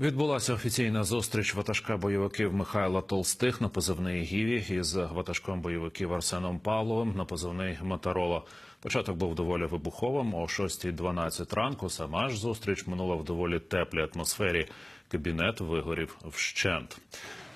Відбулася офіційна зустріч ватажка бойовиків Михайла Толстих на позивний Гіві із ватажком бойовиків Арсеном Павловим на позивний Моторола. Початок був доволі вибуховим. О 6.12 ранку сама ж зустріч минула в доволі теплій атмосфері. Кабінет вигорів вщент.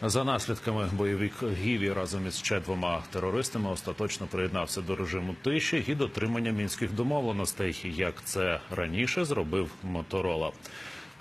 За наслідками бойовик Гіві разом із ще двома терористами остаточно приєднався до режиму тиші і дотримання мінських домовленостей, як це раніше зробив Моторола.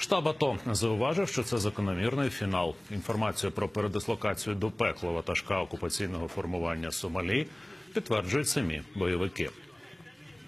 Штаб АТО зауважив, що це закономірний фінал. Інформацію про передислокацію до пекла ватажка окупаційного формування Сомалі підтверджують самі бойовики.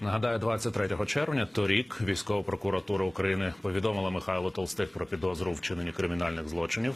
Нагадаю, 23 червня торік військова прокуратура України повідомила Михайлу Толстих про підозру у вчиненні кримінальних злочинів,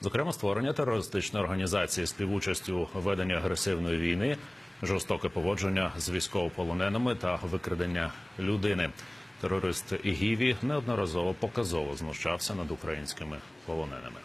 зокрема створення терористичної організації співучастю у веденні агресивної війни, жорстоке поводження з військовополоненими та викрадення людини. Терорист Ігіві неодноразово показово знущався над українськими полоненими.